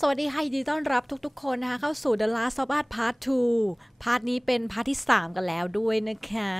สวัสดีค่ะยินดีต้อนรับทุกๆ คนนะคะ เข้าสู่ The Last of Us Part 2 part นี้เป็น part ที่ 3 กันแล้วด้วยนะคะ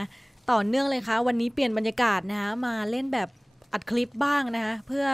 ต่อเนื่องเลยค่ะ วันนี้เปลี่ยนบรรยากาศนะคะ มาเล่นแบบอัดคลิปบ้างนะคะ เพื่อ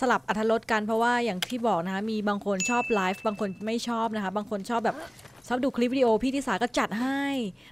สลับอรรถรสกันเพราะว่าอย่างที่บอกนะคะ มีบางคนชอบไลฟ์บางคนไม่ชอบนะคะ บางคนชอบแบบชอบดูคลิปวิดีโอพี่ทิสาก็จัดให้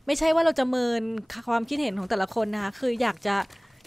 ไม่ใช่ว่าเราจะเมินความคิดเห็นของแต่ละคนนะคะ คืออยากจะ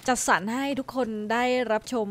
จัดสรรให้ทุกคนได้รับชม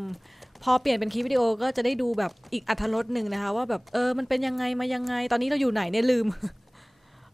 พอเปลี่ยนเป็นคลิปวิดีโอก็จะได้ดูแบบอีกอัธรสหนึ่งนะคะ ว่าแบบเออมันเป็นยังไงมายังไง ตอนนี้เราอยู่ไหนเนี่ยลืม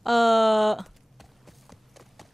เออ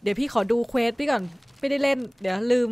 เดี๋ยวพี่ขอดูเควสพี่ก่อนไม่ได้เล่น เดี๋ยวลืม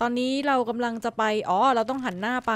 ตอนนี้เรากำลังจะไป อ๋อ เราต้องหันหน้าไป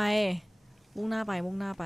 มุ่งหน้าไป มุ่งหน้าไป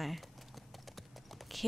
โอเค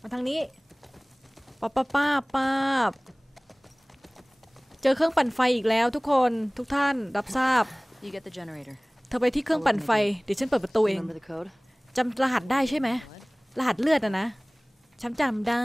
มาทางนี้ป้าป้าป้าป้าเจอเครื่องปั่นไฟอีกแล้วทุกคนทุกท่านรับทราบ You get the generator. เธอไปที่เครื่องปั่นไฟ เดี๋ยวฉันเปิดประตูเองจำรหัสได้ใช่ไหมรหัสเลือดอะนะฉันจำได้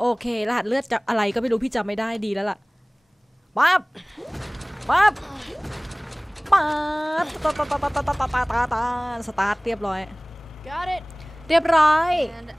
โอเค รหัสเลือดจะอะไรก็ไม่รู้พี่จำไม่ได้ดีแล้วล่ะปั๊บปั๊บปั๊บตาตาตาตาตาตาตาตาตาตาสตาร์ทเรียบร้อย Got it. เรียบร้อย And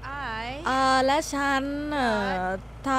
I อ่าและฉันเอ่อท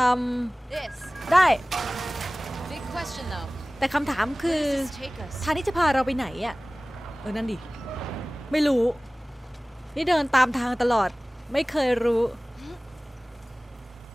ำได้ Big question though. แต่คำถามคือทางนี้จะพาเราไปไหนอะ เออ นั่นดิ ไม่รู้ นี่เดินตามทางตลอด ไม่เคยรู้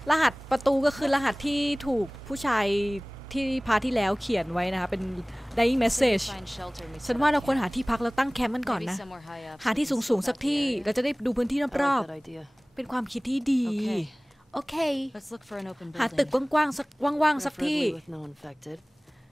รหัสประตูก็คือรหัสที่ถูกผู้ชายที่พาร์ทที่แล้วเขียนไว้นะคะ เป็น dying message Find shelter and we ฉัน set ว่า up เราควร camp. หาที่พักแล้วตั้งแคมป์กันก่อน Maybe นะ somewhere high up หา so we ที่ can สูง scope ๆสัก out the ที่ area. เราจะได้ดูพื้นที่ I รอบ like that idea. ๆเป็นความคิดที่ดีโอเคโอเค Let's look for an open หาตึก building. กว้างๆสักว่างๆสักที่ Preferably with no infected.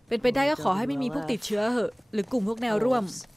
เป็นไปได้ก็ขอให้ไม่มีพวกติดเชื้อเหอะ หรือกลุ่มพวกแนวร่วม Wolves.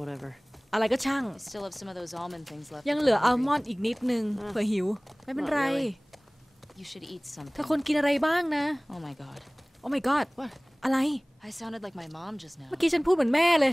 Whatever. อะไรก็ช่าง We still have some of those almond things left. ยัง if เหลือ we're อัล hungry. มอนด์อีกนิดนึงเผื่อหิว ไม่เป็นไร Not really. You should eat เธอ something. ควรกินอะไรบ้างนะ Oh my god. โอ้ my god What? อะไร I sounded like my mom just now. เมื่อกี้ฉันพูดเหมือนแม่เลย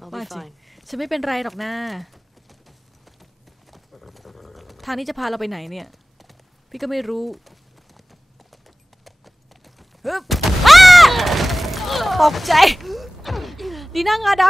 I'll Why be is he- fine. ฉันไม่เป็นไรหรอกนะทางนี้จะพาเราไปไหนเนี่ย พี่ก็ไม่รู้ฮึบอ้าตกใจ ดีน่างาด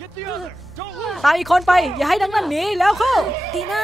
Get the other! Don't lose! ำตามอีกคนไป อย่าให้ดังนั้นหนีแล้วเข้าดีน่า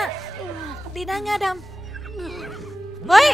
ดีน่างาดำเฮ้ย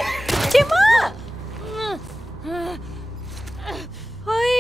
ชิมเมอร์เฮ้ย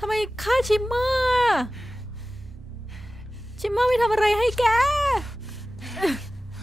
ทำไมฆ่าชิมเมอร์อะชิมเมอร์ไม่ทำอะไรให้แก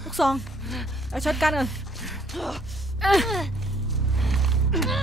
ลูกซองเอาช็อตกันก่อน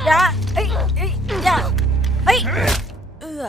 อย่าเอ้ยเอ้ยอย่า เอ้ย เอื้อ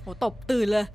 โหตบตื่นเลย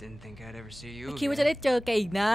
Didn't think I'd ever see you ไม่คิดว่าจะได้เจอแกอีกนะ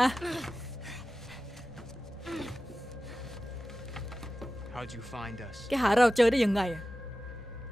How'd you find us? แกหาเราเจอได้ยังไงอะ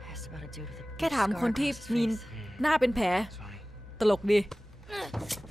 I asked about a dude with a แค่ big ถาม scar คนที่ across his มี face. หน้าเป็นแผล It's funny. ตลกดี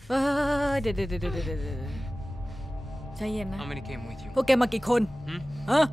เฮ้ยเดี๋ยวเดี๋ยวเดี๋ยวเดี๋ยวเดี๋ยวเดี๋ยวใจเย็นนะ How many came with you? พวกแกมากี่คนหืมเออ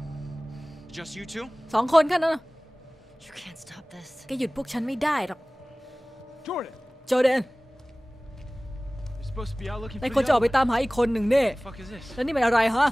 Just you two? สองคนแค่นั้นนะ You can't stop this. แกหยุดพวกฉันไม่ได้หรอก Jordan, โจเดน you're supposed to be out looking นาย for ควร the จะออกไป other ตามหาอีกคนหนึ่งเน่ one. The fuck is this? แล้วนี่เป็นอะไรฮะ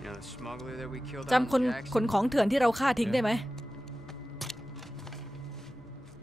You know the smuggler that we killed จำคน out in ขน Jackson? ของเถื่อนที่เราฆ่าทิ้งได้ไหม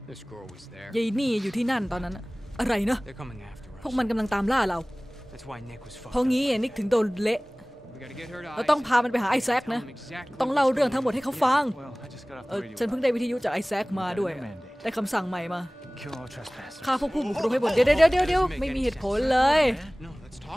This girl was there. ยายนี่อยู่ที่นั่นตอนนั้นน่ะ อะไรเนอะ They're coming after พวก us. มันกำลังตามล่าเรา That's why Nick was เพราะ fucked งี้ up. นิกถึงโดนเละ We gotta get her to เราต้อง Isaac. พามันไปหาไอ้แซค Tell นะ him exactly ต้อง what's เล่าเรื่อง going ทั้งหมด on. ให้เขาฟัง Well, I just got off เอ the อ radio. ฉันเพิ่งได้วิทยุจากไอ้แซคมาด้วย ได้คำสั่งใหม่มา Kill all trespassers. ฆ่าพวกผู้บุกรุกให้หมดเดี๋ยวเดี๋ยวเดี๋ยวไม่มีเหตุผลเลย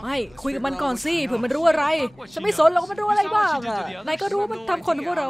ไม่คุยกับมันก่อนสิเผื่อมันรู้อะไรฉันไม่สนหรอกว่ามันรู้อะไรบ้างอะนายก็รู้มันทำคนพวกเรา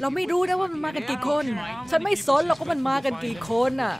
เราไม่รู้นะว่ามันมากันกี่คน ฉันไม่สนหรอกว่ามันมากันกี่คนอะ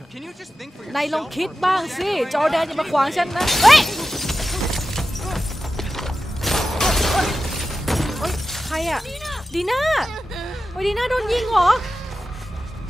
นายลองคิดบ้างสิจอแดนอย่ามาขวางฉันนะเฮ้ยใครอะดีน่าโอ้ยดีน่าโดนยิงเหรอ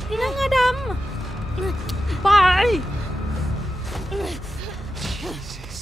ดีน่างาดำ ไป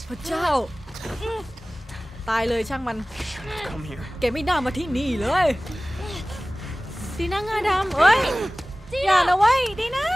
พระเจ้า ตายเลยช่างมัน Come here. แกไม่น่ามาที่นี่เลยดีน่างาดำเอ้ยอย่านะเว้ยดีน่า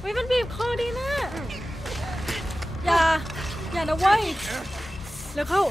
เฮ้ยมันบีบคอดีน่าอย่า อย่านะเว้ยเร็วเข้า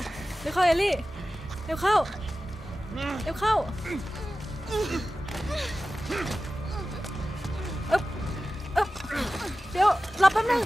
เร็วเข้าเอลลี่เร็วเข้าเร็วเข้า ดี๋ยวรอแป๊บนึง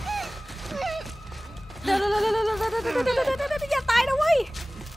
เดี๋ยวเดี๋ยวเดี๋ยวเดี๋ยวเดี๋ยวเดี๋ยวเดี๋ยวเดี๋ยวเดี๋ยวเดี๋ยวอย่าตายนะเว้ย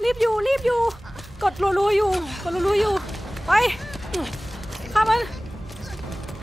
รีบอยู่รีบอยู่ กดรัวๆอยู่กดรัวๆอยู่ไปฆ่ามัน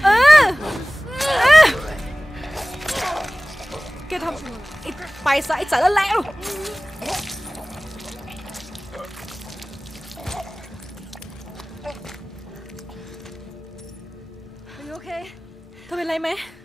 เออเออแกทำไอ้ไปซะไอ้สารแล้ว Are you okay? เธอเป็นไรไหม Mostly. ไม่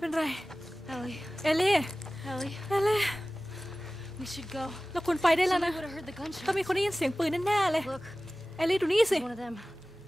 เป็นไร Ellie, เอลลี่ Ellie, เอลลี่ we should go. เราควรไปได้แล้วนะ Somebody would have heard the ต้อง gunshot. มีคนได้ยินเสียงปืนแน่ๆเลย Look, เอลลี่ดูนี่สิ it's one of them.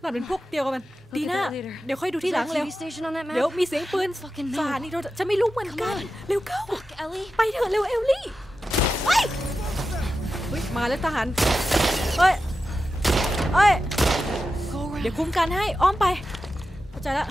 หล่อนเป็นพวกเดียวกันมัน Look ดี at น่า that leader. เดี๋ยวค่อยดู Is ที่หลัง there a เร็ว TV station on that map? เดี๋ยวมีเสียงปืน Fucking no. สถานีโทรจะไม่รู้เหมือนกัน Come on เร็วเข้า Fuck, Ellie. ไปเถอะเร็วเอลลี่ไปเฮ้ยมาแล้วทหารเฮ้ยเฮ้ย Go around. เดี๋ยวคุ้มกันให้อ้อมไปเข้าใจละ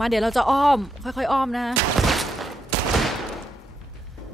มาเดี๋ยวเราจะอ้อม ค่อยๆอ้อมนะ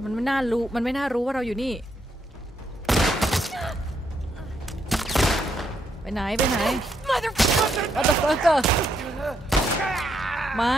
มันไม่น่ารู้ มันไม่น่ารู้ว่าเราอยู่นี่ ไปไหนไปไหน What the fucker มา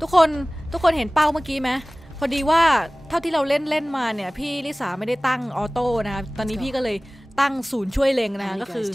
ทุกคนทุกคนเห็นเป้าเมื่อกี้ไหมพอดีว่าเท่าที่เราเล่นเล่นมาเนี่ย พี่ลิสาไม่ได้ตั้งออโต้นะคะตอนนี้พี่ก็เลยตั้งศูนย์ช่วยเล็งนะคะก็คือ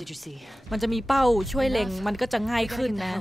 มันจะมีเป้าช่วยเล็งมันก็จะง่ายขึ้นนะ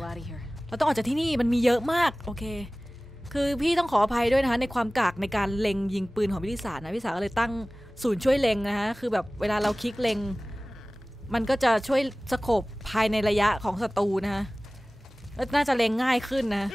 เราต้องออกจากที่นี่มันมีเยอะมากโอเค คือพี่ต้องขออภัยด้วยนะคะในความกากในการเล็งยิงปืนของพี่ลิสานะพี่สาก็เลยตั้งศูนย์ช่วยเล็งนะคะคือแบบเวลาเราคลิกเล็ง มันก็จะช่วยสโคบภายในระยะของศัตรูนะคะแล้วน่าจะเล็งง่ายขึ้นนะ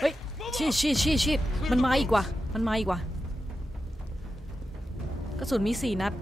เฮ้ยชิดชิดชิดชิดมันมาอีกว่ะมันมาอีกว่ะกระสุนมีสี่นัด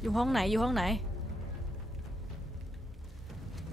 อยู่ห้องไหนอยู่ห้องไหน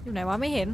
อยู่ไหนวะไม่เห็น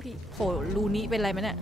พี่โผล่รูนี้เป็นไรไหมเนี่ย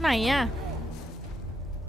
ไหนอะ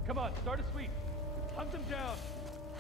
Come on, start a sweep. Hunt them down.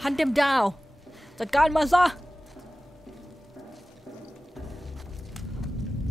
ฮันเดมดาวจัดการมาซะ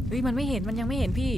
เฮ้ยมันไม่เห็นมันยังไม่เห็นพี่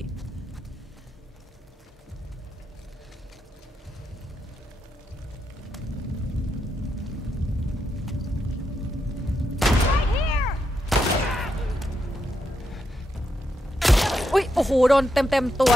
อุ้ยโอ้โหโดนเต็มเต็มตัว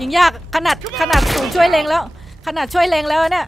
ยิงยากขนาดขนาดศูนย์ช่วยเลงแล้ว ขนาดช่วยเลงแล้วเนี่ย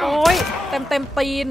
โอ้ยเต็มเต็มตีน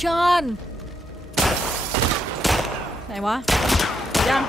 ชอนไหนวะยัง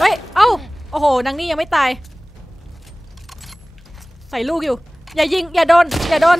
เฮ้ย เอ้า โอ้โห นางนี่ยังไม่ตาย ใส่ลูกอยู่ อย่ายิง อย่าโดน อย่าโดน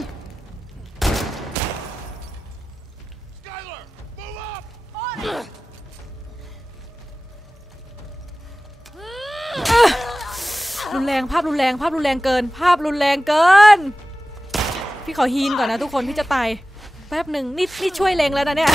รุนแรง ภาพรุนแรง ภาพรุนแรงเกิน ภาพรุนแรงเกิน พี่ขอฮีนก่อนนะทุกคน พี่จะตาย แป๊บหนึ่งนี่นี่ช่วยเลงแล้วนะเนี่ย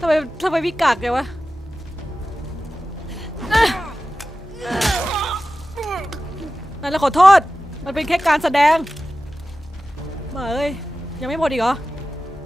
ทำไมทำไมพี่กักเลยวะ นั่นแหละขอโทษ มันเป็นแค่การแสดง มาเอ้ย ยังไม่หมดอีกเหรอ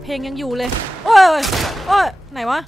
เพลงยังอยู่เลย โอ้ยโอ้ยโอ้ยไหนวะ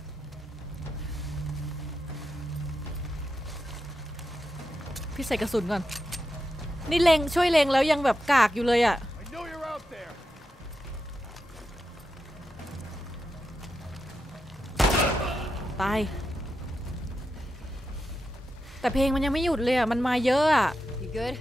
พี่ใส่กระสุนก่อน นี่เลงช่วยเลงแล้วยังแบบกากอยู่เลยอะ I know you're out there. ตาย แต่เพลงมันยังไม่หยุดเลยอะมันมาเยอะอะ You good?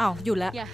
อ้าวหยุดแล้ว Yeah.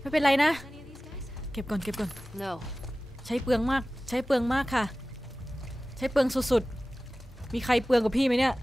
ไม่เป็นไรนะ Any of these guys? เก็บก่อนเก็บก่อน No. ใช้เปลืองมาก ใช้เปลืองมากค่ะ ใช้เปลืองสุดๆ มีใครเปลืองกับพี่ไหมเนี่ย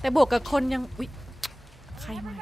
แต่บวกกับคนยังอุ๊ยใครมา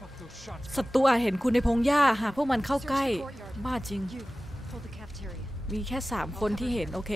Fuck those shots. ศัตรูอาจเห็นคุณในพงหญ้าหากพวกมันเข้าใกล้ บ้าจริง You. Hold the cafeteria. มีแค่สามคนที่เห็นโอเค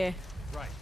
Right.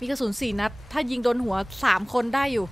มีกระสุนสี่นัด ถ้ายิงโดนหัวสามคนได้อยู่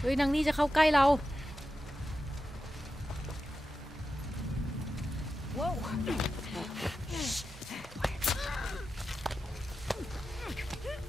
เฮ้ยนางนี่จะเข้าใกล้เรา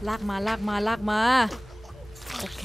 ลากมาลากมาลากมา โอเค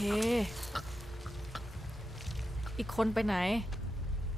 อีกคนไปไหน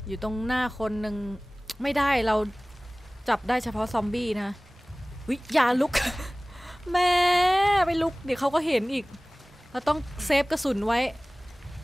อยู่ตรงหน้าคนหนึ่งไม่ได้เรา จับได้เฉพาะซอมบี้นะวิยาลุก แม่ไปลุก เดี๋ยวเขาก็เห็นอีก เราต้องเซฟกระสุนไว้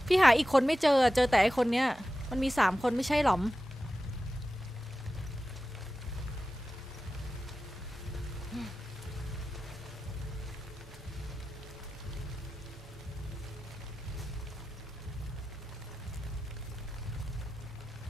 พี่หาอีกคนไม่เจอเจอแต่ไอคนเนี้ย มันมีสามคนไม่ใช่หรอม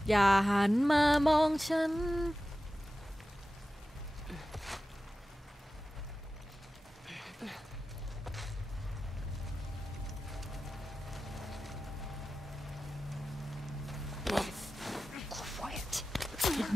อย่าหันมามองฉัน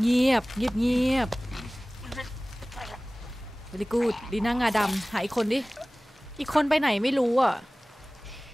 เงียบเงียบเงียบเวลิกูดดีน่างาดำหาอีกคนดิ อีกคนไปไหนไม่รู้อะ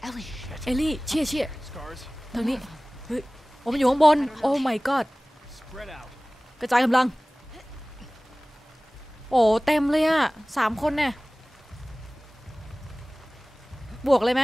Ellie. เอลลี่เชี่ยเชี่ย Scars. ทางนี้ เฮ้ย โอ้มันอยู่ข้างบน โอ้ my god Spread out. กระจายกำลัง โอ้ เต็มเลยอะสามคนเนี่ย บวกเลยไหม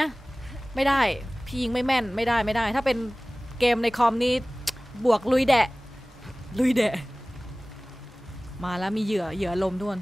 ไม่ได้ พี่ยิงไม่แม่น ไม่ได้ไม่ได้ ถ้าเป็นเกมในคอมนี้บวกลุยแดะ ลุยแดะมาแล้วมีเหยื่อเหยื่อลมด้วน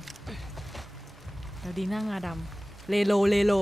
เดี๋ยวดีหน้างาดำเลโลเลโล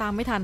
ตามไม่ทัน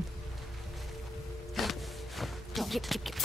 เก็บเก็บเก็บเก็บ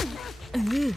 เออ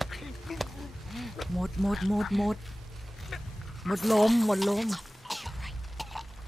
หมดหมดหมดหมดหมดลมหมดลม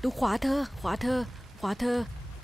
ดูขวาเธอ ขวาเธอ ขวาเธอ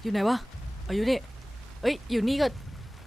อยู่ไหนวะเอาอยู่นี่เอ้ย อยู่นี่ก็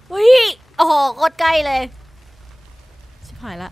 เฮ้ยโอ้โหโคตรใกล้เลย ชิบหายละ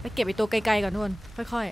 ไปเก็บไอตัวไกลๆก่อนทุกคน ค่อย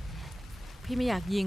ๆ พี่ไม่อยากยิง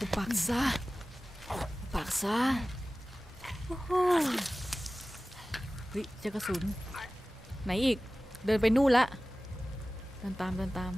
อุปักซะอุปัก ซะโอ้โหเฮ้ยเจอกระสุน ไหนอีก เดินไปนู่นละ เดินตามเดินตาม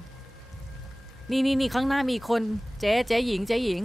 นี่นี่นี่ข้างหน้ามีคน เจ๊เจ๊หญิงเจ๊หญิง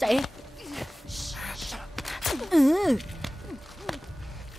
เจ๊อือ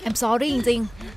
I'm sorry จริงๆ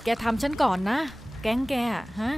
แก ทำฉันก่อนนะ แก๊งแกอะฮะ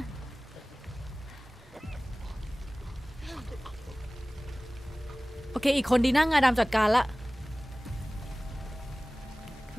โอเค อีกคนดีนั่งงาดำจัดการละ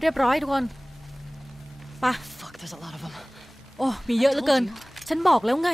เรียบร้อยทุกคนไปะ Fuck, there's a lot of them. โอ้มีเยอะเหลือเกิน ฉันบอกแล้วไง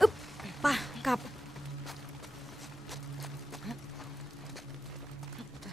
อึ๊บไปะกลับ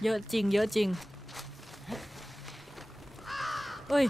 เยอะจริง เยอะจริงเฮ้ย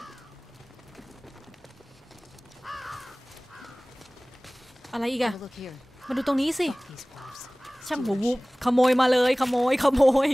อะไรอีกอะ Have a look here. มาดูตรงนี้สิ These wolves. ช่างหัววุบขโมยมาเลย ขโมย ขโมย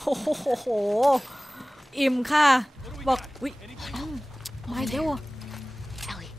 โอ้โห อิ่มค่ะ บอกวิมาอีกแล้วอะ Ellie.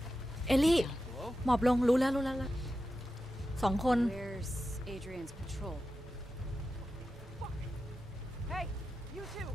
เอลลี่ Hello? หมอบลง รู้แล้ว รู้แล้วรู้แล้วสองคน Where's Adrian's patrol? Hey, you two!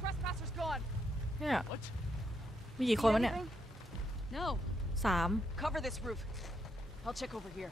Trespasser's gone. เนี่ย What? มีกี่คนวะเนี่ย Anything? No. สาม Cover this roof. I'll check over here.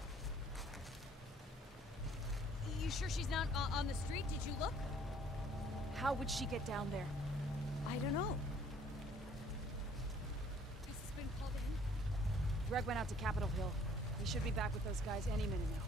You sure she's not uh, on the street? Did you look? How would she get down there? I don't know. Has this been called in? Greg went out to Capitol Hill. He should be back with those guys any minute now.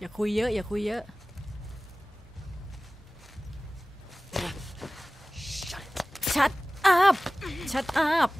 อย่าคุยเยอะ อย่าคุยเยอะ ชัดอัพ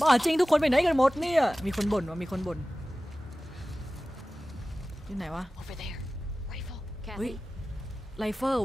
บ้าจริงทุกคนไปไหนกันหมดเนี่ย มีคนบ่นว่ามีคนบ่นอยู่ไหนวะ Over there. Rifle. เฮ้ย Kathy, ไรเฟิล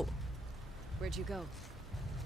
where'd you go?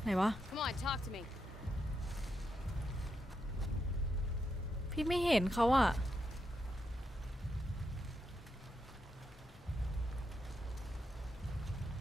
ไหนวะ Come on, talk to me. พี่ไม่เห็นเขาอะ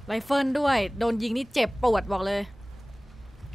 ไรเฟิลด้วย โดนยิงนี่เจ็บปวดบอกเลย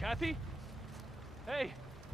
Kathy? Hey,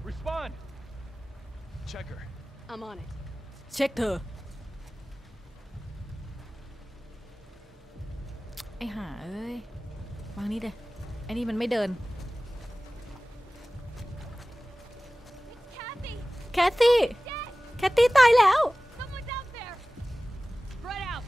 Respond. Check her. I'm on it. เช็คเธอ ไอหาเอ้ยวางนี่เด้ไอนี่มันไม่เดิน Kathy! แคทตี้แคทตี้ตายแล้ว Someone's out there! Spread out!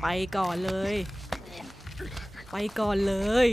ไปก่อนเลย ไปก่อนเลย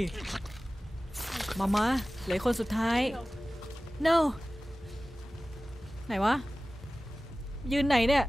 มามาเหลือคนสุดท้าย no ไหนวะ ยืนไหนเนี่ย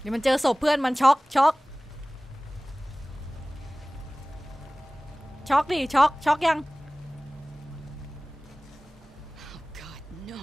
เดี๋ยวมันเจอศพเพื่อนมันช็อกช็อกช็อกดิช็อกช็อกยัง Oh god, no.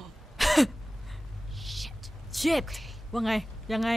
Shit. เช็ดว่าไง ยังไง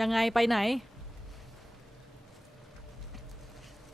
ยังไงไปไหน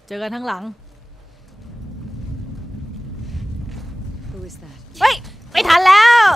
เจอกันทั้างหลัง Who is that? เฮ้ย ไม่ทันแล้ว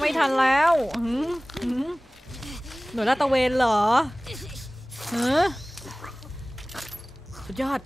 ไม่ทันแล้วหืมหืมหน่วยลาดตระเวนเหรอเออสุดยอด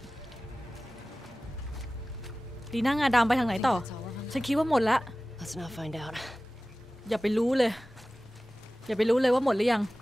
ดีน่างาดำไปทางไหนต่อ That's all of them. ฉันคิดว่าหมดแล้ว Let's not find out. อย่าไปรู้เลย อย่าไปรู้เลยว่าหมดหรือยังเ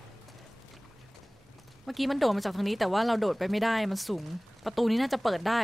มื่อกี้มันโดดมาจากทางนี้แต่ว่าเราโดดไปไม่ได้มันสูง ประตูนี้น่าจะเปิดได้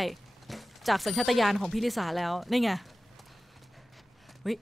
จากสัญชาตญาณของพี่ลิสาแล้วนี่ไงเฮ้ย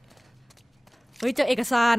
เฮ้ยเจอเอกสาร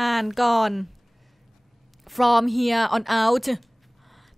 อ่านก่อน from here on out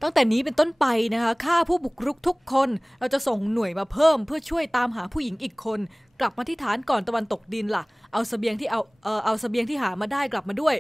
ตั้งแต่นี้เป็นต้นไปนะคะฆ่าผู้บุกรุกทุกคน เราจะส่งหน่วยมาเพิ่มเพื่อช่วยตามหาผู้หญิงอีกคน กลับมาที่ฐานก่อนตะวันตกดินล่ะ เอาเสบียงที่เอาเออเอาเสบียงที่หามาได้กลับมาด้วย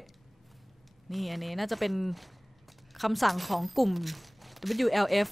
นี่อันนี้น่าจะเป็น คำสั่งของกลุ่ม WLF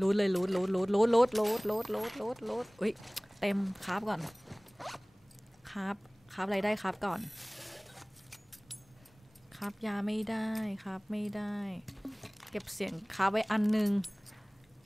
loot เลย loot loot loot loot loot loot loot loot loot loot อุ้ยเต็ม craft ก่อน craft craft อะไรได้ craft ก่อนคราบยาไม่ได้คราบไม่ได้ เก็บเสียงคราบไว้อันหนึง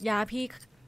ยาพี่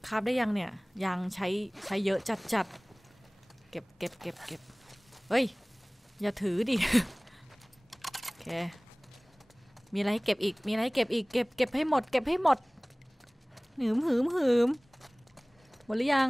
คราบได้ยังเนี่ยยังใช้ใช้เยอะจัดจัดเก็บเก็บเก็บเก็บเฮ้ย อย่าถือดิ โอเค มีอะไรให้เก็บอีก มีอะไรให้เก็บอีก เก็บเก็บให้หมด เก็บให้หมดหืมหืมหืมหมดหรือยัง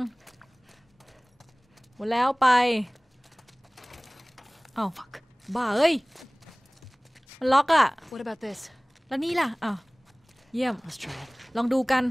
หมดแล้วไปเอ้าบ้าเอ้ย มันล็อกอะ What about this? แล้วนี่ล่ะอ้าวเยี่ยม Let's try it. ลองดูกัน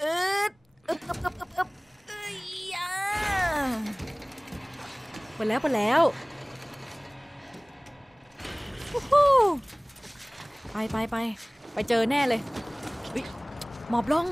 เอ๊ดอึบอึบอึบอึบอึบเอ้ยอ่าหมดแล้วหมดแล้ววู้ฮู้ ไปไปไปไปเจอแน่เลยเฮ้ยหมอบลง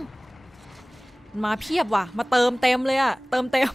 มาเพียบว่ะ มาเติมเต็มเลยอะเติมเต็ม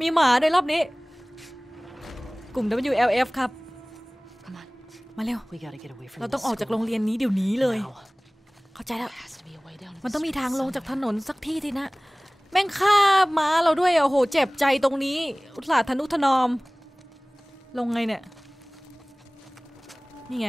มีหมาด้วยรอบนี้ กลุ่ม WLF ครับ Come on. มาเร็ว We gotta get away from เรา this ต้องออกจากโรง school. เรียนนี้เดี๋ยวนี้เลย Now. เข้าใจแล้ว There has to be a way down to มัน the ต้องมี street ทางลงจากถ somewhere. นนสักที่ทีนะ แม่งฆ่าม้าเราด้วยอะโอ้โห เจ็บใจตรงนี้ อุตส่าห์ทนุถนอม ลงไงเนี่ย นี่ไง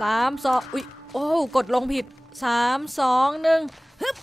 สามสองอุ้ยโอ้กดลงผิดสามสองหนึ่งฮึบ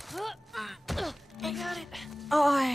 โอ้ย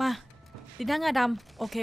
มาดิน่างาดำโอเค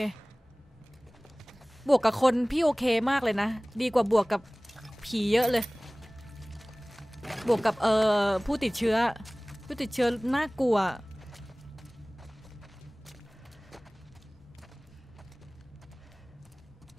บวกกับคนพี่โอเคมากเลยนะ ดีกว่าบวกกับผีเยอะเลย บวกกับเอ่อผู้ติดเชื้อ ผู้ติดเชื้อน่ากลัว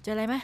เจออะไรไหม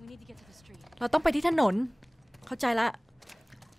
We need to get to the street. เราต้องไปที่ถนน เข้าใจละ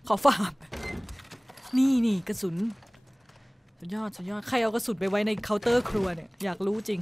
ขอฝากนี่นี่กระสุน สุดยอด สุดยอด ใครเอากระสุนไปไว้ในเคาน์เตอร์ครัวเนี่ย อยากรู้จริง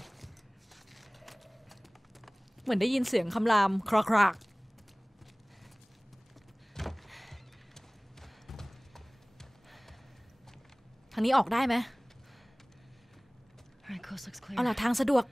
เหมือนได้ยินเสียงคำรามครากครากทางนี้ออกได้ไหม Alright, coast looks clear. เอาล่ะทางสะดวก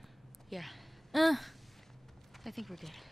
Yeah, เออ I think we're good.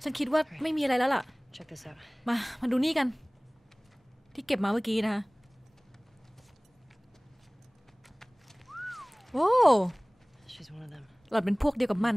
ฉันคิดว่าไม่มีอะไรแล้วล่ะ Check this out. มา มาดูนี่กัน ที่เก็บมาเมื่อกี้นะโอ้ She's one of them. หล่อนเป็นพวกเดียวกับมัน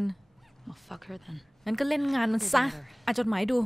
Well, fuck her then. งั้นก็เล่นงานมันซะอ่านจดหมายดู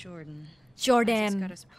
Jordan. จอร์แดน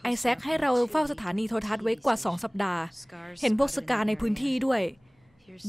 ไอแซคให้เราเฝ้าสถานีโทรทัศน์ไว้กว่า 2 สัปดาห์ Scars เห็นพวกส spotted กา in ใน the พื้น area. ที่ด้วย Here's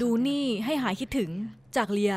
ดู something นี่ให้หายคิดถึงจากเลีย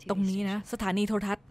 TV ตรงนี้นะ station. สถานีโทรทัศน์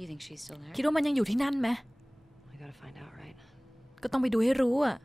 You think she's still there? คิดว่ามันยังอยู่ที่นั่นไหม We gotta find out, right? ก็ต้องไปดูให้รู้อะ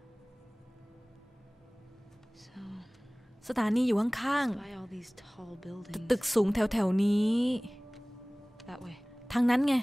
So, สถานีอยู่ข้าง by all these tall ๆ buildings. แต่ตึกสูงแถวๆนี้ That way. ทางนั้นไง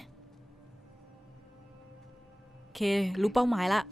โอเค รู้เป้าหมายละ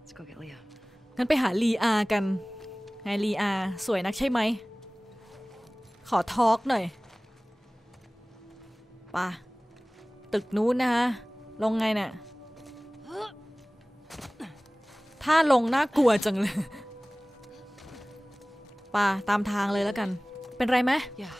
Let's go get Leah. งั้นไปหาลีอากันไงลีอาสวยนักใช่ไหม ขอทอล์กหน่อยป่ะตึกนู้นนะฮะ ลงไงเนี่ยถ้าลงน่ากลัวจังเลยป่ะตามทางเลยแล้วกัน เป็นไรไหม Yeah.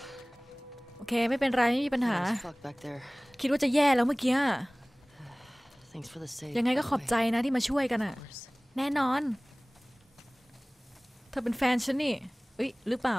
โอเค ไม่เป็นไร ไม่มีปัญหา Bad as fuck back there. คิดว่าจะแย่แล้วเมื่อกี้อะ Thanks for the save. ยังไงก็ by ข the อบใจ way. นะที่มาช่วยกันอะ Of course. แน่นอน เธอเป็นแฟนฉันนี่เอ้ยหรือเปล่า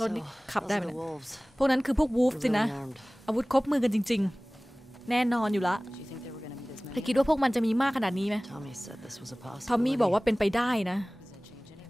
รถนี่ So, ขับ those ได้ are ไหม the เนี่ย wolves. พวกนั้นคือพวกวูฟ They're สินะ really armed. อาวุธครบมือกันจริง ๆ แน่นอนอยู่ละ Do you think there were gonna be this เธอ many? คิดว่าพวกมันจะมีมากขนาดนี้ไหม Tommy said this was a ทอมมี่ possibility. บอกว่าเป็นไปได้นะ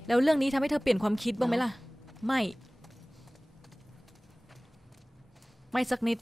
แล้วเรื่องนี้ทำให้เธอเปลี่ยนความคิดบ้างไหมล่ะ ไม่ ไม่สักนิด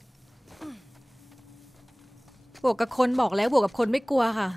บวกกับคนบอกแล้วบวกกับคนไม่กลัวค่ะ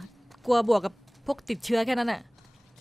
กลัวบวกกับพวกติดเชื้อแค่นั้นน่ะ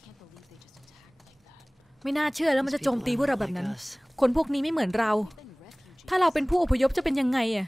Can't believe they just attacked like that. ไม่น่าเชื่อแล้วมันจะ These โจม people ตีพวก aren't เราแบบ like นั้น us. คนพวกนี้ไม่เหมือนเรา ถ้าเราเป็นผู้อพยพจะเป็นยังไงอะ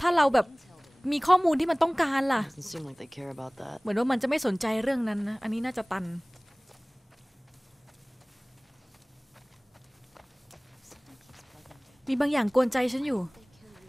ถ้าเราแบบมีข้อมูลที่มันต้องการล่ะ Doesn't seem like they care about that. เหมือนว่ามันจะไม่สนใจเรื่องนั้นนะ อันนี้น่าจะตัน มีบางอย่างกวนใจฉันอยู่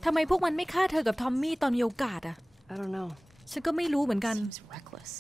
ทำไมพวกมันไม่ฆ่าเธอกับทอมมี่ตอนมีโอกาสอะ I don't know. ฉันก็ไม่รู้เหมือนกัน Seems reckless.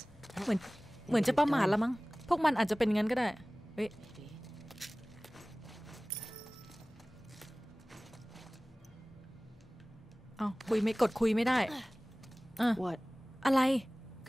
เหมือนเหมือนจะประมาทละมั้ง พวกมันอาจจะเป็นงั้นก็ได้ เฮ้ย เอาคุยไม่กดคุยไม่ได้ What? อะไร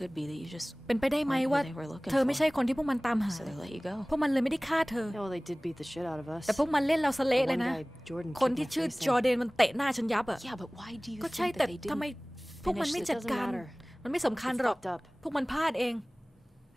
Could be that you just เป็นไปได้ไหม weren't who ว่า they were looking เธอไม่ for. ใช่คนที่พวกมันตามหา So they let you go. พวกมันเลยไม่ได้ฆ่าเธอ Yeah, well, they did beat the shit out of us. แต่พวกมันเล่นเราสะเละ That เลย one นะ guy, Jordan คน kicked ที่ my ชื่อ face in. จอร์แดนมันเตะหน้าฉันยับอะ Yeah, but why do you ก็ think ใช่ that แต่ they ทำไม didn't พวกมัน finish? ไม่ It จัด doesn't การ matter. มันไม่สำคัญ They หรอก fucked up. พวกมันพลาดเอง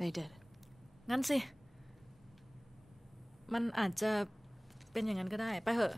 They did. งั้นสิ มันอาจจะเป็นอย่างนั้นก็ได้ ไปเถอะ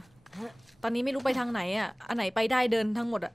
ตอนนี้ไม่รู้ไปทางไหนอะ อันไหนไปได้เดินทั้งหมดอะ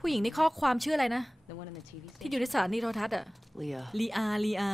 ผู้หญิงในข้อความชื่ออะไรนะ The one in the TV ที่อยู่ในสถานีโทรทัศน์อะ Leah. ลีอาลีอา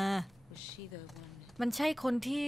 Was she the one? มันใช่คนที่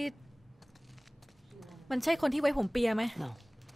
มันใช่คนที่ไว้ผมเปียไหม No.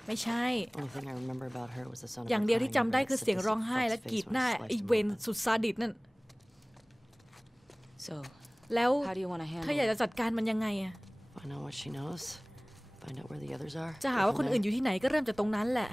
ไม่ใช่ Only thing I remember about her was the sound of อย่าง her เดียวที่ crying จำได้ over คือ that เสียง sadistic ร้องไห้ fuck's และ face กรีด when หน้า I sliced ไอ้ him เวน open. สุดซาดิสนั่น So, แล้ว how do you want to เธ handle ออยาก it? จะจัดการมันยังไงอะ จะหา go ว่า from คนอื่น there. อยู่ที่ไหนก็เริ่มจากตรงนั้นแหละ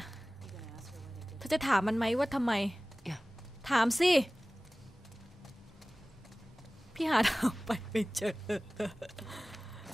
เธอจะถามมันไหมว่าทำไม Yeah. ถามสิ พี่หาทางไปไม่เจอ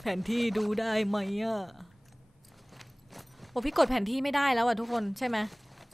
แผนที่ดูได้ไหมอะโอ้พี่กดแผนที่ไม่ได้แล้วอะทุกคนใช่ไหม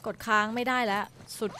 กดค้างไม่ได้แล้ว สุด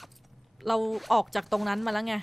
เราออกจากตรงนั้นมาแล้วไง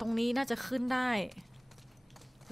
ตรงนี้น่าจะขึ้นได้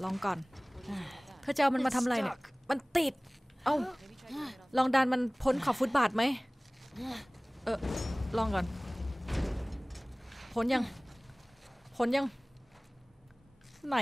ลองก่อน เธอจะเอามันมาทำอะไรเนี่ย มันติด เอ้าลองดันมันพ้นขอบฟุตบาทไหมเออลองก่อน พ้นยัง พ้นยัง ไหน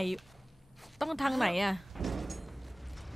ต้องทางไหนอะ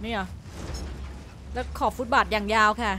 นี่เหรอแล้วขอบฟุตบาทอย่างยาวค่ะ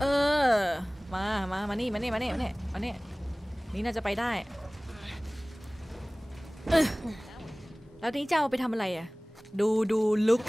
เออ มา มา มานี่ มานี่ มานี่ มานี่ มานี่ นี่น่าจะไปได้ แล้วนี้จะเอาไปทำอะไรอะ ดูดู look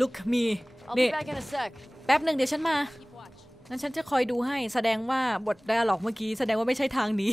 look me I'll นี่ be back in a sec. แป๊บหนึ่งเดี๋ยวฉันมา Keep watch. งั้นฉันจะคอยดูให้แสดงว่าบทไดอะล็อกเมื่อกี้แสดงว่าไม่ใช่ทางนี้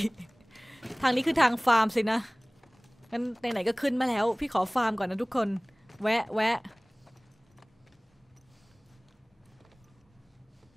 ทางนี้คือทางฟาร์มสินะงั้นไหนๆก็ขึ้นมาแล้ว พี่ขอฟาร์มก่อนนะทุกคน แวะแวะ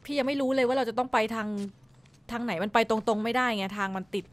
พี่ยังไม่รู้เลยว่าเราจะต้องไปทางทางไหนมันไปตรงๆไม่ได้ไงทางมันติด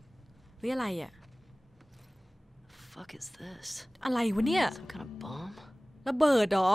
หรืออะไรอะ Fuck is this? อะไรวะเนี่ย Some kind of bomb? ระเบิดเหรอ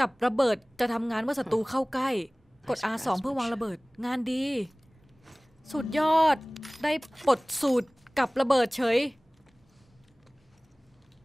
กับระเบิดจะทำงานเมื่อศัตรูเข้าใกล้ กด R2 เพื่อวางระเบิด งานดี สุดยอด ได้ปลดสูตรกับระเบิดเฉย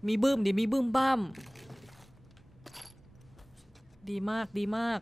มีบึ้มดิมีบึ้มบ้ามดีมากดีมาก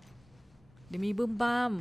เดี๋ยวมีบึ้มบ้าม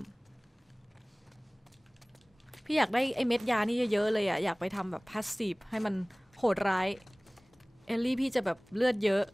พี่อยากได้ไอ้เม็ดยานี่เยอะๆเลยอะอยากไปทำแบบพาสซีฟให้มันโหดร้าย เอลลี่พี่จะแบบเลือดเยอะ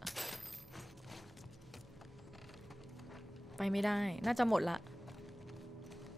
ไปไม่ได้ น่าจะหมดละ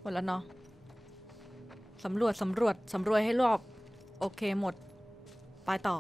หมดแล้วเนาะสำรวจสำรวจสำรวจให้รอบ โอเคหมด ไปต่อ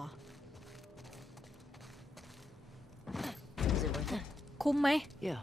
Is it worth it? คุ้มไหม Yeah.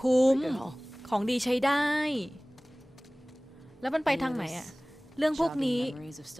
คุ้ม Good haul. ของดีใช้ได้ แล้วมันไปทางไหนอะเรื่องพวกนี้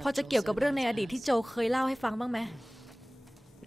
พอจะเกี่ยวกับเรื่องในอดีตที่โจเคยเล่าให้ฟังบ้างไหม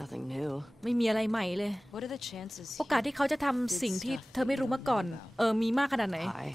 Nothing new. ไม่มีอะไรใหม่เลย What are the chances? โอกาสที่เขาจะทำสิ่งที่เธอไม่รู้มาก่อน เออ มีมากขนาดไหน Hi.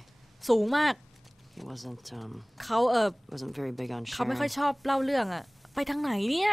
สูงมาก He wasn't um เขาเออ wasn't very big on เขาไม่ค่อย sharing. ชอบเล่าเรื่องอะไปทางไหนเนี่ย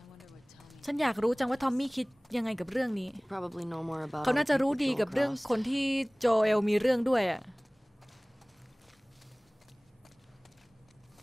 I wonder what Tommy. ฉันอยากรู้จังว่าทอมมี่คิดยังไงกับเรื่องนี้ You probably know more about เขา all น่า the จะ people รู้ดี Joel กับเรื่อง crossed. คนที่โจเอลมีเรื่องด้วยอะ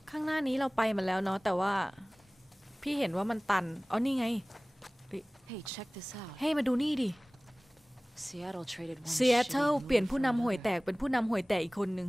ข้างหน้านี้เราไปมาแล้วเนาะแต่ว่า พี่เห็นว่ามันตัน อ๋อ นี่ไง Hey, check this out. เฮ้ยมาดูนี่ดิ Seattle traded one เซียเทิล shitty เปลี่ยน move ผู้ for นำห่วย another. แตกเป็นผู้นำห่วยแตกอีกคนนึง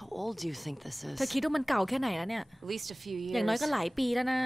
How old do you think this เธอ is? คิดว่ามันเก่าแค่ไหนแล้วเนี่ย At least a few years. อย่างน้อยก็หลายปีแล้วนะ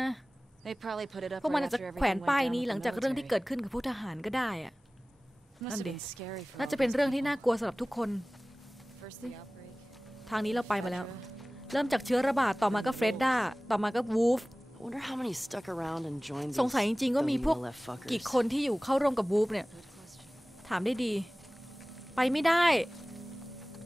They probably put it up พวกมัน right อาจจะ after แขวน everything ป้าย went down นี้ with หลั the งจากเรื่องที่ military. เกิดขึ้นกับผู้ทหารก็ได้อะ Must have Andy. been scary for น่า all จะ of เป็น us. เรื่องที่น่ากลัวสำหรับทุกคน First the outbreak. ทางนี้เราไปมาแล้ว Petra. เริ่มจากเชื้อระบาดต่อมาก็เฟรดด้าต่อมาก็วูฟ I wonder how many stuck around and joined สงสัยจ these ริงๆว่ามีพวก WLF fuckers. กี่คนที่อยู่เข้าร่วมกับวูฟเนี่ย Good question. ถามได้ดี ไปไม่ได้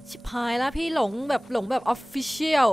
ชิบหายแล้วพี่หลงแบบหลงแบบออฟฟิเชียล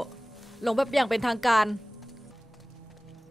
หลงแบบอย่างเป็นทางการ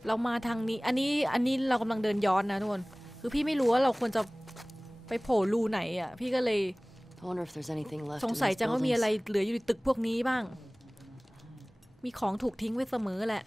เรามาทางนี้ อันนี้อันนี้เรากำลังเดินย้อนนะทุกคน คือพี่ไม่รู้ว่าเราควรจะไปโผล่รูไหนอะ พี่ก็เลย I wonder if there's anything left สง in สัย these จังว่ามีอะไร buildings. เหลืออยู่ในตึกพวกนี้บ้าง มีของถูกทิ้งไว้เสมอแหละ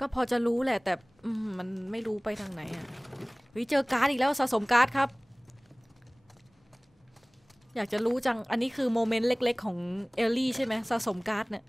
ก็พอจะรู้แหละ แต่มันไม่รู้ไปทางไหนอะเฮ้ยเจอการ์ดอีกแล้วสะสมการ์ดครับ อยากจะรู้จัง อันนี้คือโมเมนต์เล็ก ๆ ของเอลลี่ใช่ไหมสะสมการ์ดเนี่ย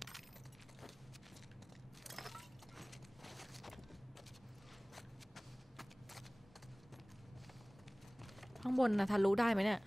ข้างบนนะทะลุได้ไหมเนี่ย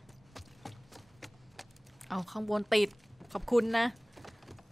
เอาข้างบนติดขอบคุณนะ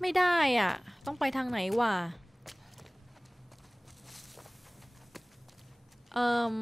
ไม่ได้อะ ต้องไปทางไหนวะ เอ่ม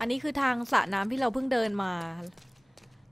อันนี้คือทางสระน้ำที่เราเพิ่งเดินมา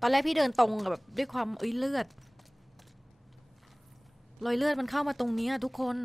ตอนแรกพี่เดินตรงกับแบบด้วยความเอ้ยเลือด รอยเลือดมันเข้ามาตรงเนี้ยทุกคน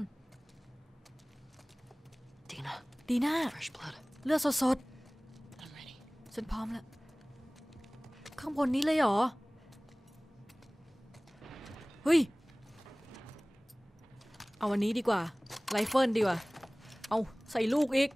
Dina, ดีน่า fresh blood. เลือดสด I'm ready. ๆฉันพร้อมแล้ว ข้างบนนี้เลยเหรอ เฮ้ย เอาวันนี้ดีกว่าไรเฟิลดีกว่า เอาใส่ลูกอีก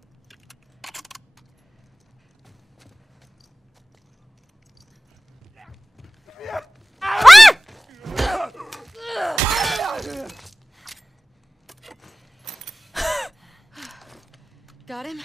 Got him?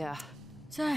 Yeah, ใช่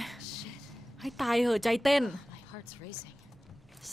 ให้ตายเหอะใจเต้น My heart's racing.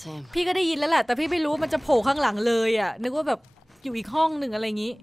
same. พี่ก็ได้ยินแล้วแหละ แต่พี่ไม่รู้ว่ามันจะโผล่ข้างหลังเลยอะ่ะ นึกว่าแบบอยู่อีกห้องหนึ่งอะไรอย่างงี้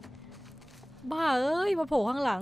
บ้าเอ้ย มาโผล่ข้างหลัง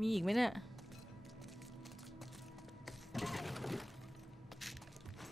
มีอีกไหมเนี่ย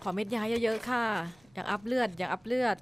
ขอเม็ดยาเยอะๆค่ะ อยากอัพเลือด อยากอัพเลือด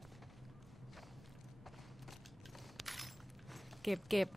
เก็บเก็บ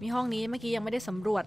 มีห้องนี้เมื่อกี้ยังไม่ได้สำรวจ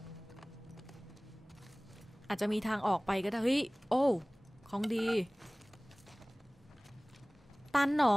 อาจจะมีทางออกไปก็ได้ เฮ้ย โอ้ ของดี ตันหนอ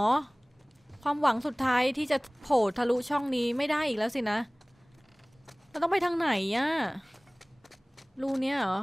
ความหวังสุดท้ายที่จะโผล่ทะลุช่องนี้ไม่ได้อีกแล้วสินะเราต้องไปทางไหนอะรูเนี้ยเหรอ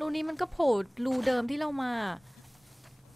รูนี้มันก็โผล่รูเดิมที่เรามา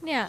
เนี่ย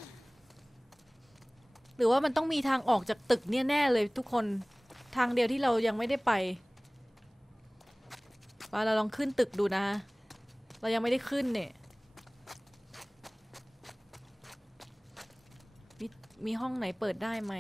หรือว่ามันต้องมีทางออกจากตึกเนี่ยแน่เลยทุกคนทางเดียวที่เรายังไม่ได้ไปว่าเราลองขึ้นตึกดูนะ เรายังไม่ได้ขึ้นเนี่ยมีมีห้องไหนเปิดได้ไหม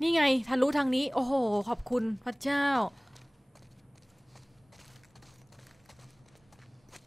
นี่ไงทะลุทางนี้ โอ้โห ขอบคุณพระเจ้า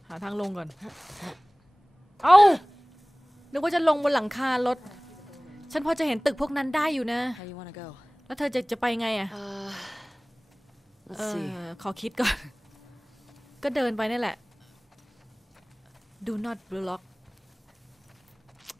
หาทางลงก่อน เอ้า นึกว่าจะลงบนหลังคารถ ฉันพอจะเห็นตึกพวกนั้นได้อยู่นะ How do you want to go? แล้วเธอจะจะไปไงอะ Uh, เอ let's see. อขอคิดก่อน ก็เดินไปนั่นแหละ Do not block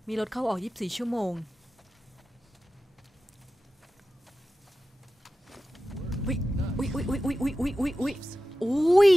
มีรถเข้าออก 24 ชั่วโมงอุ้ยอุ้ยอุ้ยอุ้ยอุ้ยอุ้ยอุ้ยอุ้ยอุ้ยอุ้ย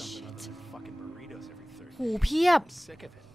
Something other than fucking burritos every Thursday. หูเพียบ I'm sick of it.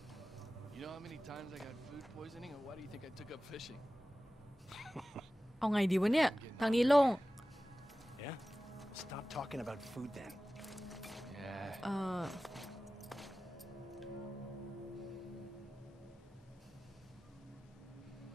You know how many times I got food poisoning, or why do you think I took up fishing? เอาไงดีวะเนี่ย ทางนี้โล่ง Yeah? Stop talking about food then. Yeah. เอ่อ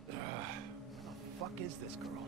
The fuck is this girl?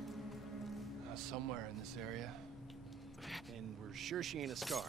Uh, somewhere in this area. And we're sure she ain't a scar.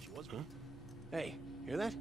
She was one. Hey, hear that?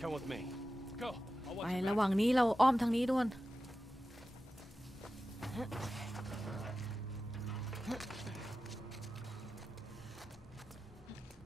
Come with me. Go. I'll ไป watch your ระ back. หว่างนี้เราอ้อมทางนี้ด้วย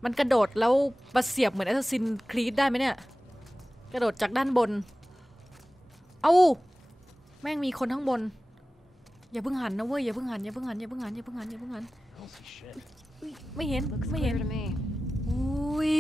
มันกระโดดแล้วประเสียบเหมือนแอสซินครีดได้ไหมเนี่ย กระโดดจากด้านบน เอ้าแม่งมีคนข้างบน อย่าเพิ่งหันนะเว้ย อย่าเพิ่งหัน อย่าเพิ่งหัน อย่าเพิ่งหัน อย่าเพิ่งหัน อย่าเพิ่งหัน I don't see shit. อุ๊ยไม่เห็น Looks ไม่เห็น clear to me. อุ้ย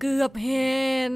เกือบเห็น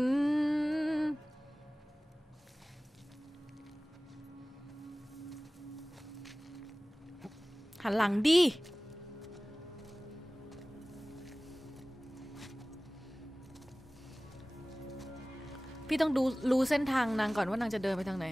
หันหลังดิพี่ต้องดูรู้เส้นทางนางก่อนว่านางจะเดินไปทางไหน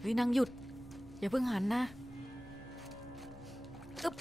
เฮ้ยนางหยุด อย่าเพิ่งหันนะอึ๊บ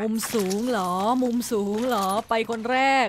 มุมสูงเหรอ มุมสูงเหรอ ไปคนแรก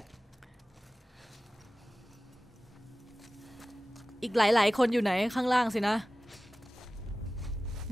กหลาย ๆ คนอยู่ไหนข้างล่างสินะ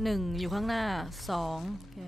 หนึ่งอยู่ข้างหน้าสองอ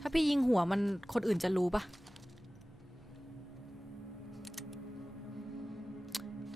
ถ้าพี่ยิงหัวมันคนอื่นจะรู้ปะ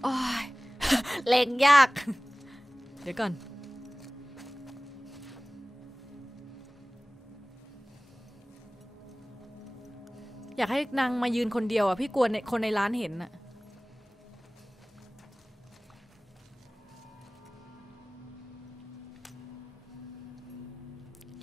โอ้ยเล็งยาก เดี๋ยวก่อน อยากให้นางมายืนคนเดียวอะ พี่กลัวในคนในร้านเห็นอะ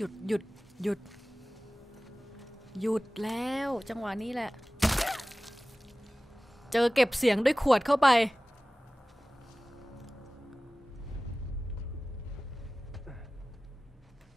ยุดหยุดหยุด หยุดแล้วจังหวะนี้แหละ เจอเก็บเสียงด้วยขวดเข้าไป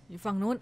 อยู่ฝั่งนู้น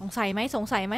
สงสัยไหมสงสัยไหม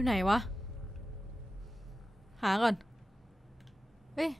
อยู่ไหนวะ หาก่อน เฮ้ย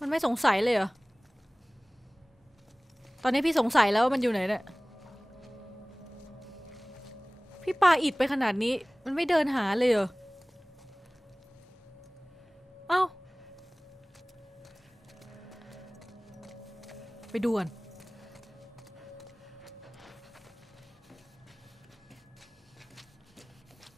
มันไม่สงสัยเลยเหรอ ตอนนี้พี่สงสัยแล้วว่ามันอยู่ไหนเนี่ย พี่ปาอิดไปขนาดนี้ มันไม่เดินหาเลยเหรอ เอ้า ไปด่วน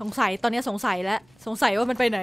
สงสัยตอนนี้สงสัยแล้วสงสัยว่ามันไปไหน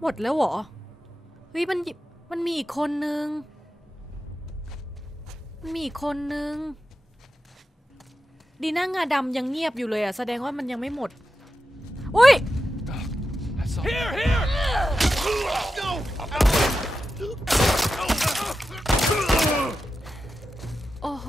หมดแล้วเหรอเฮ้ยมันมันมีอีกคนนึงมันมีอีกคนนึงดีน่างาดำยังเงียบอยู่เลยอะแสดงว่ามันยังไม่หมด อุ้ย Here, here! No! โอ้โห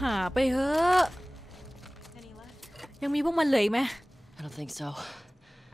หาไปเถอะ Any left? ยังมีพวกมันเหลืออีกไหม I don't think so.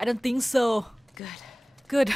I don't think so Good. good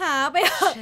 หาไปเถอะ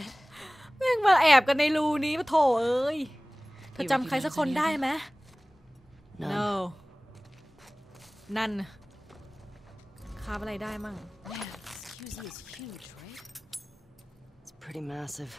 แม่งมาแอบกันในรูนี้ปะโถเอ้ยเธอจำใครสักคนได้ไหม None. no นั่น คาบอะไรได้มั่ง Man, this UZ is huge, right? It's pretty massive.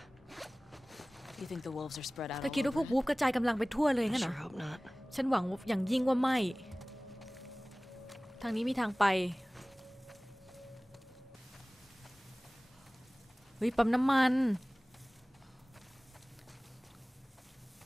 You think the wolves are spread out เธอ all คิดว่าพว over กวูฟกระจายกำลังไปทั่วเลย I งั้นเหรอ sure hope not. ฉันหวังอย่างยิ่งว่าไม่ ทางนี้มีทางไป เฮ้ย ปั๊มน้ำมัน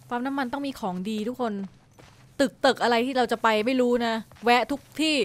ปั๊มน้ำมันต้องมีของดีทุกคน ตึกตึกอะไรที่เราจะไปไม่รู้นะ แวะทุกที่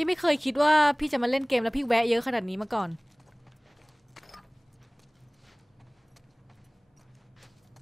พี่ไม่เคยคิดว่าพี่จะมาเล่นเกมแล้วพี่แวะเยอะขนาดนี้มาก่อน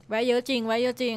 แวะเยอะจริง แวะเยอะจริง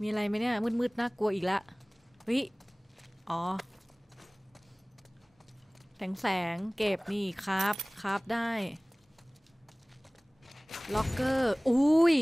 มีอะไรไหมเนี่ย มืดๆน่ากลัวอีกแล้วเฮ้ยอ๋อ แสงแสงเก็บนี่ครับ ครับได้ ล็อกเกอร์ อุ้ย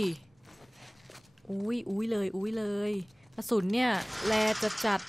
อุ้ยอุ้ยเลย อุ้ยเลยกระสุนเนี่ยแลจะจัด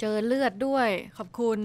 เจอเลือดด้วย ขอบคุณ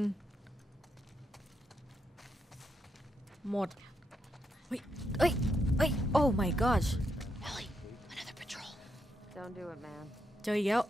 หมด เฮ้ยเอ้ยเอ้ย โอ้ my gosh Ellie, another patrol. Don't do it, man. เจออีกแล้ว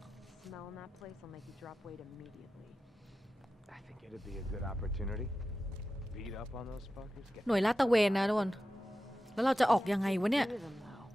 Smell in that place will make you drop weight immediately. I think it'd be a good opportunity. Beat up on those fuckers. Get หน่วยลาดตระเวนนะทุกคน แล้วเราจะออกยังไงวะเนี่ย Two of them, though.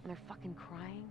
And they're fucking crying.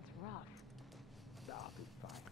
It's rough. I'll be fine.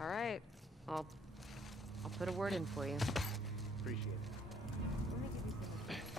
All right. I'll I'll put a word in for you. Appreciate it. Let me give you some advice.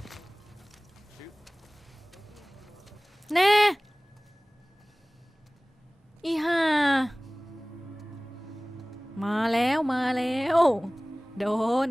แน่อีห่ามาแล้วมาแล้ว โดน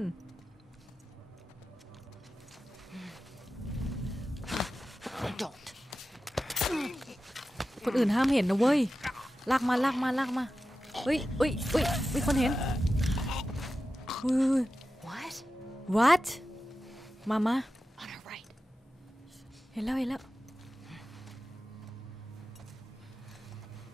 คนอื่นห้ามเห็นนะเว้ย ลากมาลากมาลากมาเฮ้ยเฮ้ยเฮ้ยมีคนเห็นเฮ้ย What? what มามา On our right. เห็นแล้วเห็นแล้ว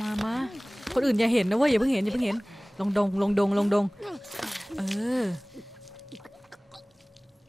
มามา คนอื่นอย่าเห็นนะเว้ยอย่าเพิ่งเห็นอย่าเพิ่งเห็น ลงดงลงดงลงดง เออ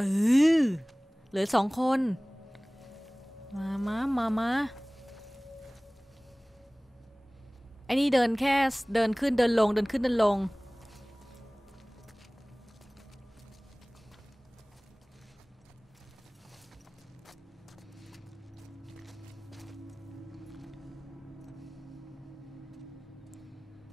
เออเหลือสองคน มามามามาไอ้นี่เดินแค่เดินขึ้นเดินลงเดินขึ้นเดินลง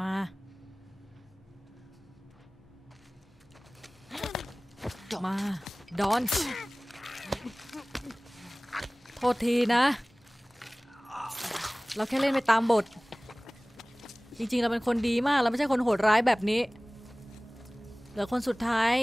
มา มา ดอน โทษทีนะ เราแค่เล่นไปตามบท จริงๆ เราเป็นคนดีมาก เราไม่ใช่คนโหดร้ายแบบนี้ เหลือคนสุดท้าย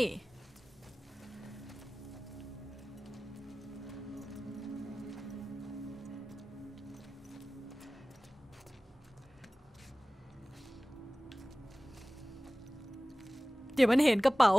เดี๋ยวมันเห็นกระเป๋า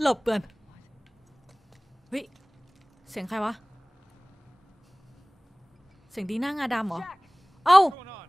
หลบก่อน ฮ้ย เสียงใครวะ เสียงดีหน้างาดำเหรอ Jack, เอ้า What's going on?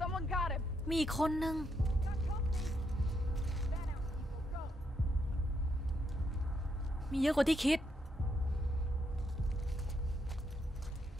someone got him. มีอีกคนนึง Got company. Van out, people, go. มีเยอะกว่าที่คิด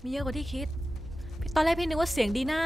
มีเยอะกว่าที่คิดพี่ตอนแรกพี่นึกว่าเสียงดีน่า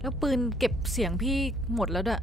แล้วปืนเก็บเสียงพี่หมดแล้วด้วย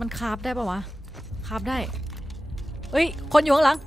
มันคาบได้ปะวะ คาบได้ เฮ้ย คนอยู่ข้างหลัง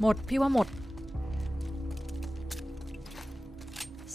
หมด พี่ว่าหมด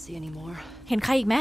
See any more? เห็นใครอีกไหม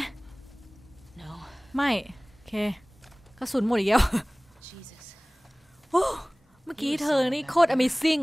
No. ไม่ โอเค กระสุนหมดอีกแล้ว Jesus. โอ้เมื่อ กี้เธอนี่โคตร amazing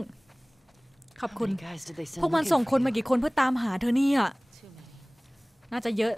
ขอบ How คุณ many guys did they send พวกมัน looking ส่ง for คน you? มากี่คนเพื่อตามหาเธอเนี่ย Too many. น่าจะเยอะ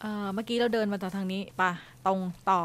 เอ่อ เมื่อกี้เราเดินมาต่อทางนี้ป่ะ ตรงต่อ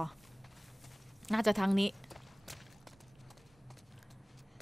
น่าจะทางนี้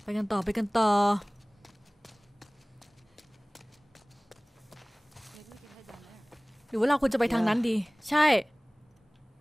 ไปกันต่อไปกันต่อ Maybe we can head down there. หรือว่าเราควรจะไปทางนั้นดี ใช่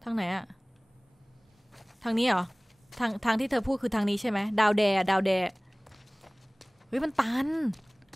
ทางไหนอะทางนี้เหรอ ทางทางที่เธอพูดคือทางนี้ใช่ไหมดาวแดดาวแดเฮ้ยมันตัน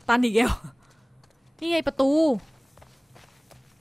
ตันอีกแล้วนี่ไงประตู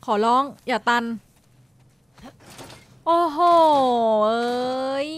ขอร้อง อย่าตัน โอ้โหเอ้ย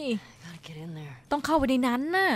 ต้องเข้าไปในนั้นน่ะ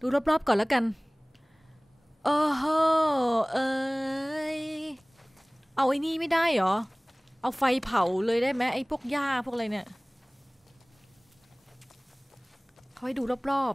ดูรอบๆก่อนแล้วกัน โอ้โหเอ้ยเอาไอ้นี่ไม่ได้เหรอ เอาไฟเผาเลยได้ไหมไอ้พวกหญ้าพวกอะไรเนี่ย เขาให้ดูรอบ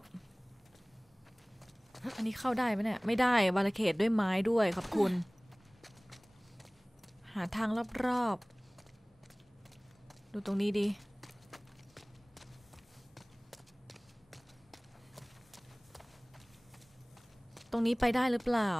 ๆ อันนี้เข้าได้ไหมเนี่ย ไม่ได้บาริเคดด้วยไม้ด้วยขอบคุณ หาทางรอบๆ ดูตรงนี้ดี ตรงนี้ไปได้หรือเปล่า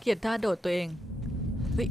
เกลียดท่าโดดตัวเองเฮ้ย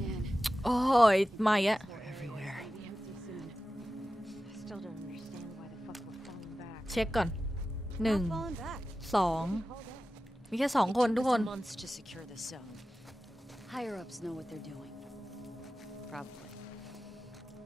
Man, โอ้ยมาอีกอะ They're everywhere. be empty soon. I still don't understand why the fuck we're falling back. เช็คก่อนหนึ่ง Falling back. สองมีแค่สองคนทุกคน It took us months to secure this zone. Higher ups know what they're doing. Probably.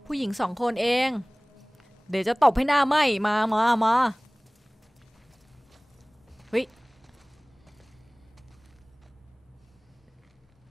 ผู้หญิงสองคนเอง เดี๋ยวจะตบให้หน้าไหมมามามาเฮ้ย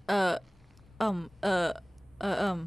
เออ เอิมเออเออเอิม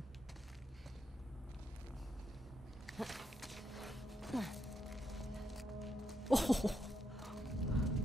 โอ้โห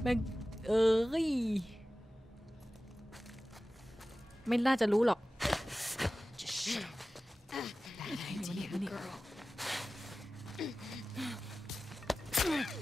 แม่งเอ้ยไม่น่าจะรู้หรอก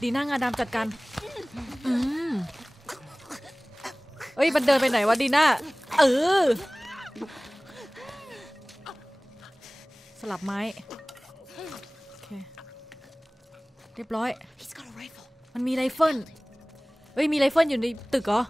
ดีน่างาดำจัดการอืมเอ้ย มันเดินไปไหนวะดีน่าเออ สลับไม้โอเคเรียบร้อย He's got a rifle. มันมีไรเฟิลเอ้ยมีไรเฟิลอยู่ในตึกเหรอ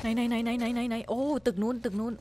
ไหนไหนไหนไหนไหนไหนไหนโอ้ตึกนู้นตึกนู้น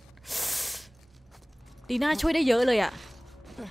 ดีน่าช่วยได้เยอะเลยอะ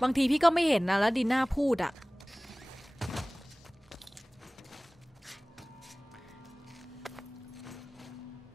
บางทีพี่ก็ไม่เห็นนะแล้วดีน่าพูดอะ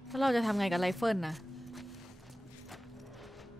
แล้วเราจะทำไงกับไรเฟิลนะ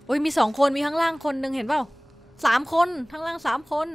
โอ้ยมีสองคนมีข้างล่างคนหนึ่งเห็นเปล่า สามคนข้างล่างสามคน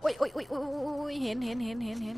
โอ้ยโอ้ยโอ้ยโอ้ยเห็นเห็นเห็นเห็นเห็น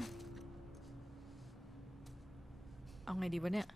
เอาไงดีวะเนี่ย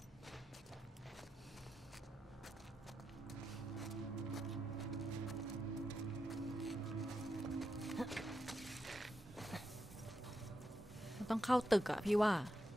ต้องเข้าตึกอะพี่ว่า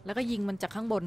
แล้วก็ยิงมันจากข้างบน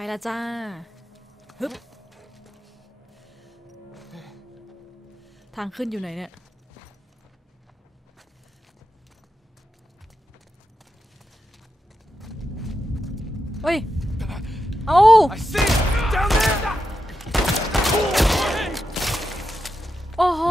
ไปละจ้าฮึบทางขึ้นอยู่ไหนเนี่ยเฮ้ย เอาโอ้โห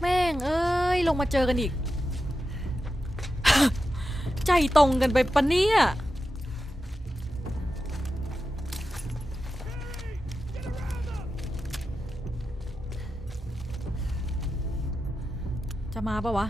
แม่ง เอ้ย ลงมาเจอกันอีก ใจตรงกันไปปะเนี่ย มาปะวะ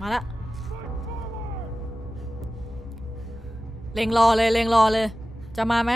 มาละเล็งรอเลยเล็งรอเลย จะมาไหม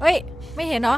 เฮ้ย ไม่เห็นเหรอ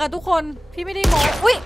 อะทุกคน พี่ไม่ได้โมอุ้ย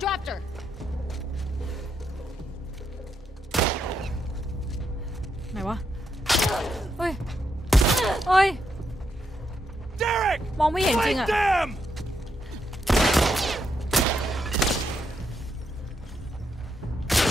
Dropped her! ไหนวะเฮ้ยเฮ้ย Derek! มองไม่เห็นจริง Fight อะ them!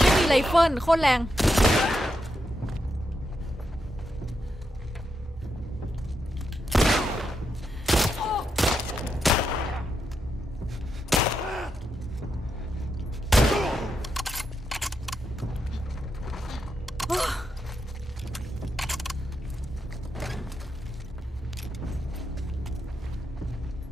ไม่มีไรเฟิลโคตรแรง ใจ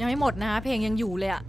ยังไม่ หมดนะคะเพลงยังอยู่เลยอะ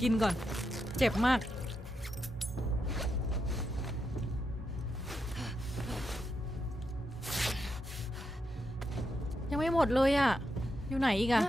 กินก่อน เจ็บมาก ยังไม่หมดเลยอะอยู่ไหนอีกอะ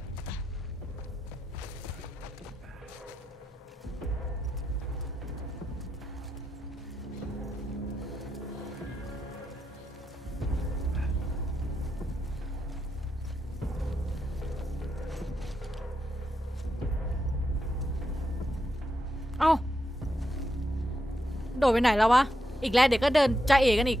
ดดไปไหนแล้ววะ อีกแล้วเดี๋ยวก็เดินจะเอกันอีก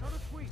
Tell the sweet.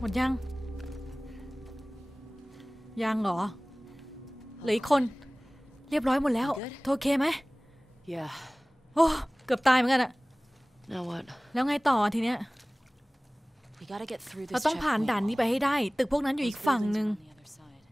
หมดยัง ยังเหรอเหลืออีกคน เรียบร้อยหมดแล้วเธอโอเคไหม Yeah. โอ้เกือบตายเหมือนกันอะ Now what? แล้วไงต่อทีเนี้ย We gotta get through this เราต้องผ่าน checkpoint. ด่านนี้ไปให้ได้ ตึกพวกนั้นอยู่อีกฝั่งหนึ่ง On the other side.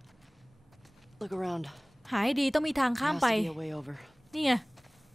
Look around. หาให้ดีต้องมีทาง There ข้าม has ไป to be a way over. นี่ไง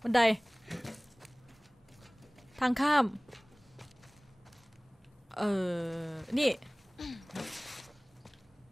บันได ทางข้าม เออนี่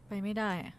ไปไม่ได้อะ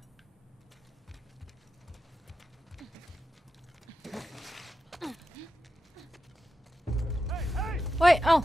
เฮ้ย เอ้า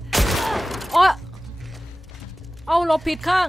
อ๋อเอาหลบผิดข้าง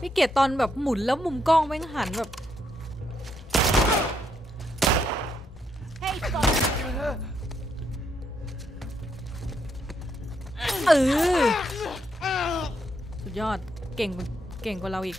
พี่เกดตอนแบบหมุนแล้วมุมกล้องแม่งหันแบบเออสุดยอดเก่งเก่งกว่าเราอีก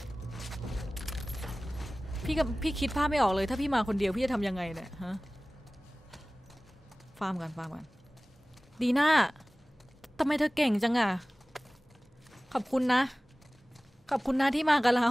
พี่กับพี่คิดภาพไม่ออกเลย ถ้าพี่มาคนเดียวพี่จะทำยังไงเนี่ยฮะฟาร์มกันฟาร์มกัน ดีน่าทำไมเธอเก่งจังอะขอบคุณนะ ขอบคุณนะที่มากับเรา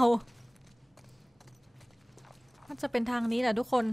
มันจะเป็นทางนี้แหละทุกคน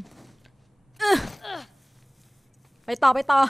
อึ๊ะไปต่อไปต่อ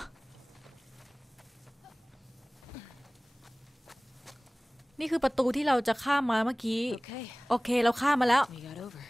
นี่คือประตูที่เราจะข้ามมาเมื่อกี้ Okay. โอเคเราข้ามมาแล้ว We got over.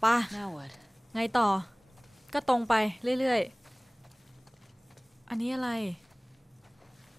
ไปะ Now what? ไงต่อ ก็ตรงไปเรื่อยๆ อันนี้อะไร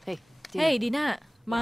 Hey. เฮ้ย Dina. ดีน่ามา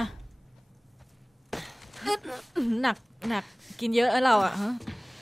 อึ๊ดอื้อหือหนักหนักกินเยอะอะเราอะฮะ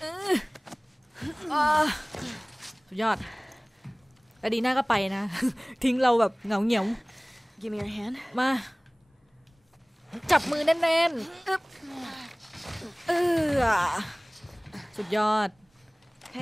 อื้ออ่าสุดยอดแล้วดีน่าก็ไปนะ ทิ้งเราแบบเหงาเหงียว Give me your hand. มา จับมือแน่นๆอึ๊บเออสุดยอด Hey,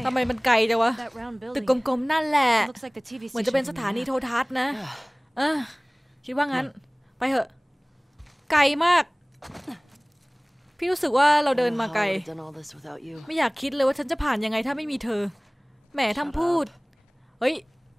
ทำไมมันไกลจังวะ that round ตึก building. กลมๆนั่นแหละ Looks like the TV เหมือนจะเป็น station สถานี from โท the รทัศน์นะ เออ คิดว่างั้น ไปเถอะ ไกลมาก พี่รู้สึกว่าเราเดิน Don't มา know ไกล how I would've done all this without you. ไม่อยากคิดเลยว่าฉันจะผ่านยังไงถ้าไม่มีเธอ แหมทำพูด เฮ้ย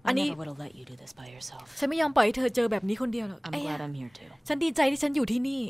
อั I นนี้ never would have let you do this by yourself. ฉันไม่ยอมปล่อยให้เธอเจอแบบนี้คนเดียวหรอก I'm ไอ้ glad อะ I'm here too. ฉันดีใจที่ฉันอยู่ที่นี่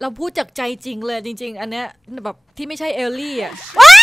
เราพูดจากใจจริงเลยจริง ๆ อันเนี้ยแบบที่ไม่ใช่เอลลี่อะว้า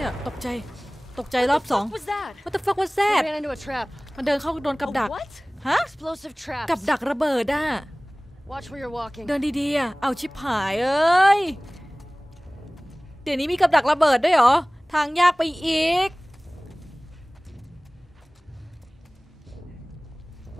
เนี่ยตกใจตกใจรอบสอง What was that? What the fuck was We that ran into a trap. มันเดินเข้าโดนกับ A ดัก what? ฮะ Explosive traps. กับดักระเบิดอะ Watch where you're walking. เดินดีๆอะเอาชิบหายเอ้ยเดี๋ยวนี้มีกับดักระเบิดด้วยเหรอ ทางยากไปอีก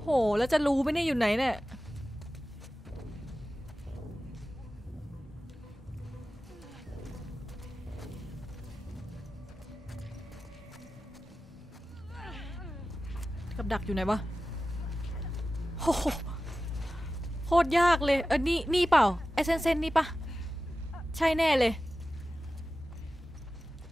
โหแล้วจะรู้ไหมเนี่ยอยู่ไหนเนี่ย ดักอยู่ไหนวะโอ้โหโคตรยากเลย เออนี่นี่เปล่าไอเซนเซนนี่ปะใช่แน่เลย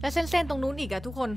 แล้วเส้นๆตรงนู้นอีกอะทุกคน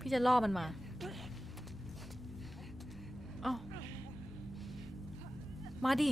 พี่จะล่อมันมาเอ้ามาดิ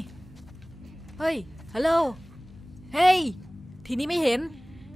เฮ้ย ฮัลโหล เฮ้ย ทีนี้ไม่เห็น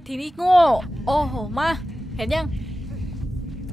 ทีนี้โง่ โอ้โห มา เห็นยัง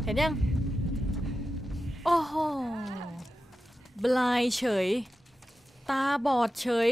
เห็นยัง โอ้โห บลายเฉย ตาบอดเฉย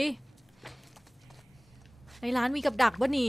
ในร้านมีกับดักวะนี่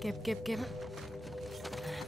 เก็บเก็บเก็บ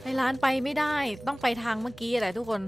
ในร้านไปไม่ได้ ต้องไปทางเมื่อกี้แหละทุกคน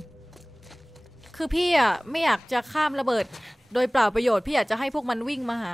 คือพี่อะไม่อยากจะข้ามระเบิด โดยเปล่าประโยชน์พี่อยากจะให้พวกมันวิ่งมาหา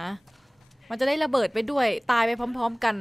มันจะได้ระเบิดไปด้วยตายไปพร้อม ๆกัน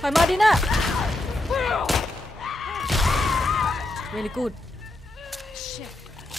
ถอยมาดินะ very good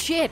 shit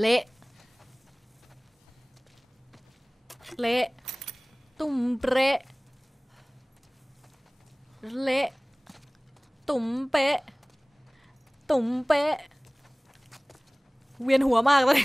เละเละตุ่มเปะ เละ ตุ่มเป๊ะ ตุ่มเป๊ะ เวียนหัวมากเลย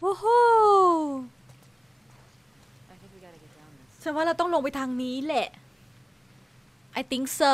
โอ้โห I think we gotta get down this. ฉันว่าเราต้องลงไปทางนี้แหละ I think so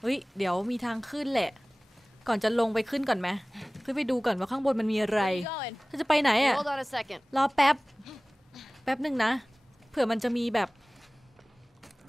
เฮ้ย เดี๋ยวมีทางขึ้นแหละ ก่อนจะลงไปขึ้นก่อนไหมขึ้นไปดูก่อนว่าข้างบนมันมีอะไร Where you going? เธอจะไปไหนอะ Hold on a second. รอแป๊บ แป๊บหนึ่งนะ เผื่อมันจะมีแบบ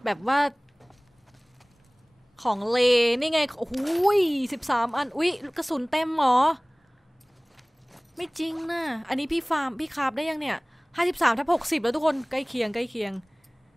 แบบว่า ของเลนี่ไงโอ้โหสิบสามอัน อุ๊ยกระสุนเต็มหมอ ไม่จริงนะอันนี้พี่ฟาร์มพี่ craft ได้ยังเนี่ยห้าสิบสามทับหกสิบแล้วทุกคนใกล้เคียงใกล้เคียง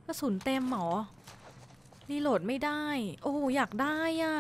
กระสุนเต็มหมด reload ไม่ได้ โอ้อยากได้อะ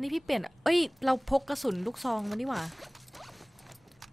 นี่พี่เปลี่ยน เอ้ย เราพกกระสุนลูกซองมานี่หว่า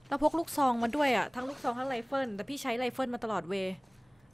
เราพกลูกซองมาด้วยอะทั้งลูกซองทั้งไรเฟิล แต่พี่ใช้ไรเฟิลมาตลอดเว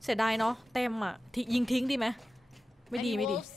เสียดายเนาะเต็มอะทิยิงทิ้งดีไหมไม่ดี Any ไม่ดี wolves?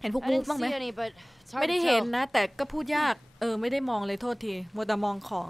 เห็นพวก I Wolf didn't บ้างไหม see any, but it's hard ไม่ได้ to เห็น tell. นะ แต่ก็พูดยาก เออ ไม่ได้มองเลยโทษทีมัวแต่มองของ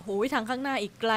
โหยทางข้างหน้าอีกไกล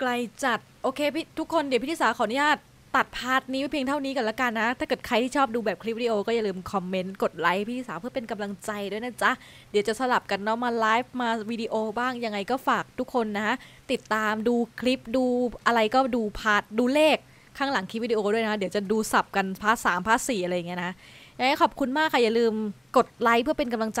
ไกลจัด โอเคพี่ทุกคนเดี๋ยวพี่ธิสาขออนุญาต ตัด part นี้ไว้เพียงเท่านี้กันละกันนะ ถ้าเกิดใครที่ชอบดูแบบคลิปวิดีโอก็อย่าลืมคอมเมนต์ กดไลค์พี่สาวเพื่อเป็นกำลังใจด้วยนะจ๊ะ เดี๋ยวจะสลับกันเนาะมาไลฟ์มาวิดีโอบ้างยังไงก็ฝากทุกคนนะ ติดตามดูคลิปดูอะไรก็ดู part ดูเลขข้างหลังคลิปวิดีโอด้วยนะ เดี๋ยวจะดูสับกัน part สาม part สี่อะไรอย่างเงี้ยนะยังไงขอบคุณมากค่ะอย่าลืมกดไลค์เพื่อเป็นกำลังใจ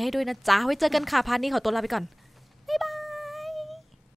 ให้ด้วยนะจ๊ะไว้เจอกันค่ะ part นี้ขอตัวลาไปก่อน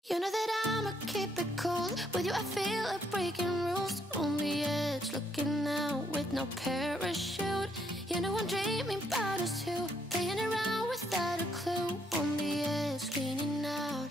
You know that I'ma keep it cool. With you, I feel like breaking rules. On the edge, looking out with no parachute. You know I'm dreaming about us two. Playing around without a clue. On the edge, leaning out.